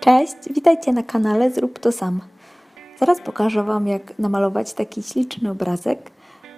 Cześć, witajcie na kanale Zrób to sam. Zaraz pokażę Wam, jak namalować taki śliczny obrazek.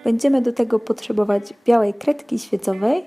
Będziemy do tego potrzebować białej kredki świecowej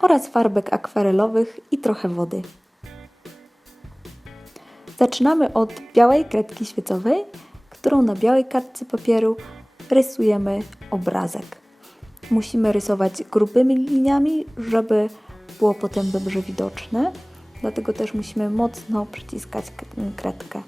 oraz farbek akwarelowych i trochę wody. Zaczynamy od białej kredki świecowej, którą na białej kartce papieru rysujemy obrazek. Musimy rysować grubymi liniami, żeby było potem dobrze widoczne. Dlatego też musimy mocno przyciskać kredkę.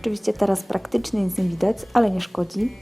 Oczywiście teraz praktycznie nic nie widać, ale nie szkodzi.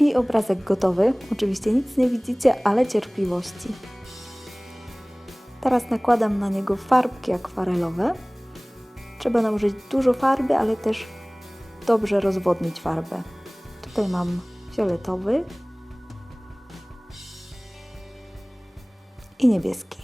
I obrazek gotowy. Oczywiście nic nie widzicie, ale cierpliwości. Teraz nakładam na niego farbki akwarelowe. Trzeba nałożyć dużo farby, ale też dobrze rozwodnić farbę. Tutaj mam fioletowy i niebieski.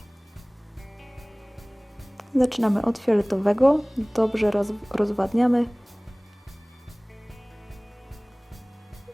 Zaczynamy od fioletowego, dobrze roz, rozwadniamy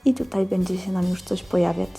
i tutaj będzie się nam już coś pojawiać.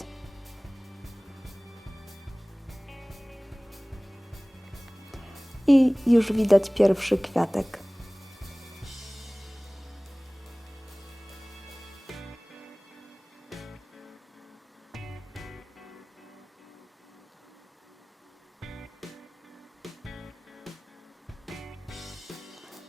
I już widać pierwszy kwiatek.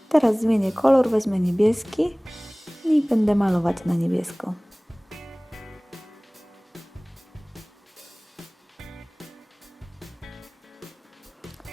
Teraz zmienię kolor, wezmę niebieski i będę malować na niebiesko.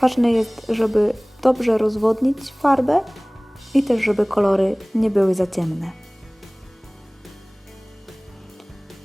Ważne jest, żeby dobrze rozwodnić farbę i też, żeby kolory nie były za ciemne.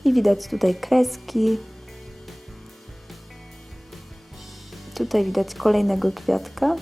I widać tutaj kreski. Tutaj widać kolejnego kwiatka.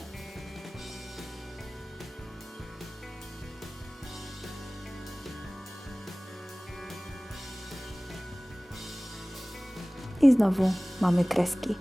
I znowu mamy kreski.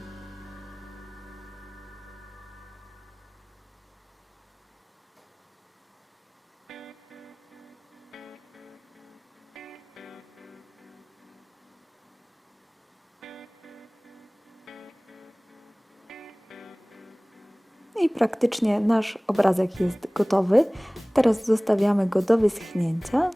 I praktycznie nasz obrazek jest gotowy. Teraz zostawiamy go do wyschnięcia.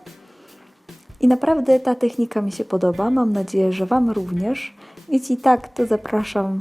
I naprawdę ta technika mi się podoba. Mam nadzieję, że Wam również. Jeśli tak, to zapraszam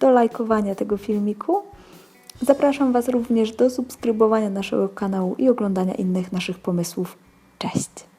do lajkowania tego filmiku. Zapraszam Was również do subskrybowania naszego kanału i oglądania innych naszych pomysłów. Cześć!